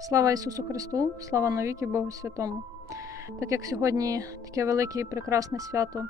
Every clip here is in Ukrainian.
Слава Ісусу Христу, слава навіки Богу Святому. Так як сьогодні таке велике і прекрасне свято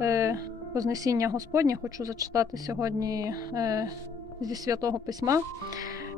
е, Вознесіння Господнє, хочу зачитати сьогодні е, зі святого письма.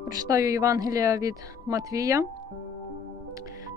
Прочитаю Євангелія від Матвія,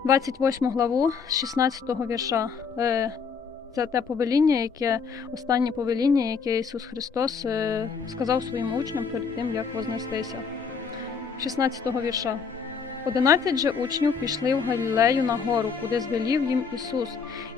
28 главу 16 вірша. Е, це те повеління, яке останнє повеління, яке Ісус Христос сказав своїм учням перед тим, як вознестися. 16 вірша. Одинадцять же учнів пішли в Галілею на гору, куди звелів їм Ісус.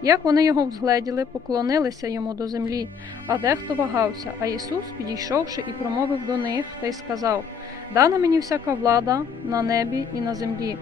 Як вони його взгледіли, поклонилися йому до землі, а дехто вагався. А Ісус, підійшовши і промовив до них, та й сказав: Дана мені всяка влада на небі і на землі.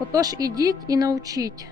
Отож ідіть і научіть.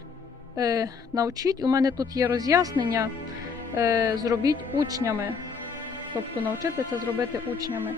Е, научіть, у мене тут є роз'яснення, е, зробіть учнями. Тобто навчити це зробити учнями.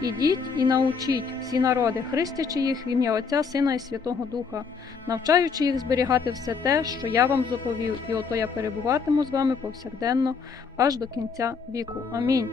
Ідіть і научіть всі народи, хрестячи їх в ім'я Отця, Сина і Святого Духа, навчаючи їх зберігати все те, що я вам заповів, і ото я перебуватиму з вами повсякденно аж до кінця віку. Амінь.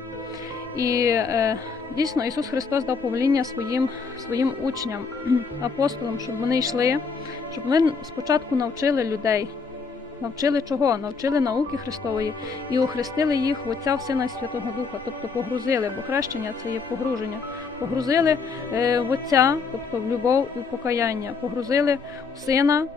І е, дійсно Ісус Христос дав повеління своїм, своїм учням, апостолам, щоб вони йшли, щоб вони спочатку навчили людей. Навчили чого? Навчили науки Христової і охрестили їх в Отця в Сина і Святого Духа, тобто погрузили, бо хрещення це є погруження. Погрузили е, в Отця, тобто в любов і в покаяння, погрузили в Сина,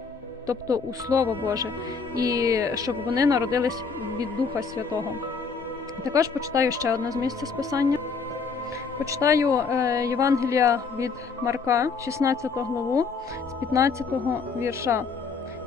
тобто у Слово Боже, і щоб вони народились від Духа Святого. Також почитаю ще одне з місця списання. Почитаю е, Євангелія від Марка, 16 главу, з 15 вірша.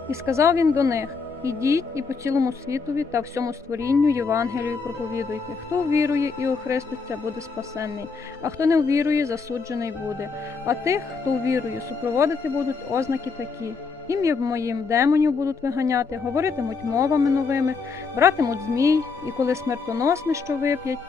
І сказав він до них. Ідіть і по цілому світові та всьому створінню Євангелію проповідуйте. Хто вірує і охреститься, буде спасенний, а хто не вірує, засуджений буде. А тих, хто вірує, супроводити будуть ознаки такі. Ім'я моїм демонів будуть виганяти, говоритимуть мовами новими, братимуть змій, і коли смертоносне, що вип'ять,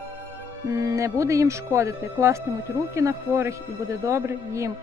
не буде їм шкодити, кластимуть руки на хворих, і буде добре їм.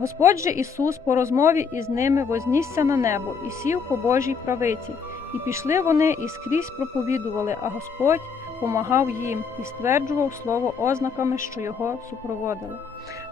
Господь же Ісус по розмові із ними вознісся на небо і сів по Божій правиці. І пішли вони і скрізь проповідували, а Господь помагав їм і стверджував слово ознаками, що його супроводили.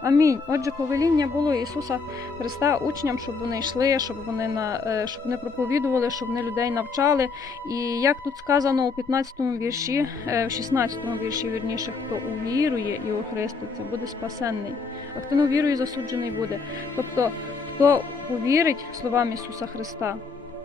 Амінь. Отже, повеління було Ісуса Христа учням, щоб вони йшли, щоб вони на е, щоб вони проповідували, щоб вони людей навчали. І як тут сказано у 15-му вірші, е, в 16-му вірші, вірніше, хто увірує і охреститься, буде спасенний, а хто не увірує, засуджений буде. Тобто, хто повірить словам Ісуса Христа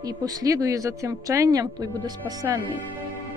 і послідує за цим вченням, той буде спасенний.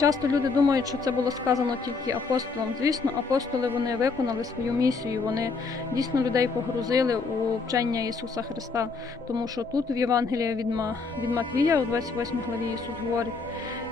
Часто люди думають, що це було сказано тільки апостолам. Звісно, апостоли вони виконали свою місію, вони дійсно людей погрузили у вчення Ісуса Христа. Тому що тут в Євангелії від, Ма, від Матвія, у 28 главі Ісус говорить,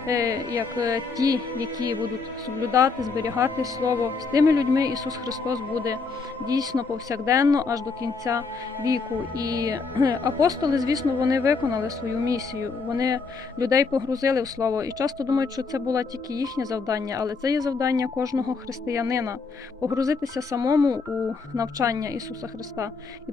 е, як е, ті, які будуть соблюдати, зберігати Слово, з тими людьми Ісус Христос буде дійсно повсякденно аж до кінця віку. І е, апостоли, звісно, вони виконали свою місію. Вони людей погрузили в Слово. І часто думають, що це було тільки їхнє завдання, але це є завдання кожного християнина погрузитися самому у навчання Ісуса Христа і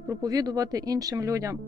проповідувати іншим людям.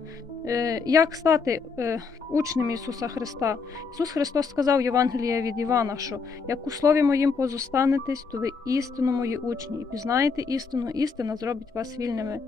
Е, Як стати е, учнем Ісуса Христа? Ісус Христос сказав Євангелія від Івана, що як у слові моїм позостанетесь, то ви істинно мої учні, і пізнаєте істину, істина зробить вас вільними.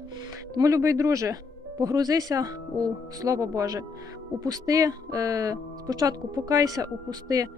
Тому, любий друже, погрузися у Слово Боже, упусти е, спочатку покайся, упусти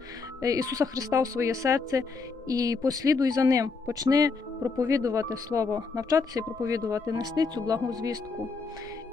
е, Ісуса Христа в своє серце і послідуй за Ним. Почни проповідувати Слово, навчатися і проповідувати, нести цю благу звістку.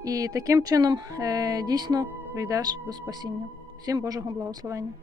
І таким чином е, дійсно прийдеш до спасіння. Всім Божого благословення.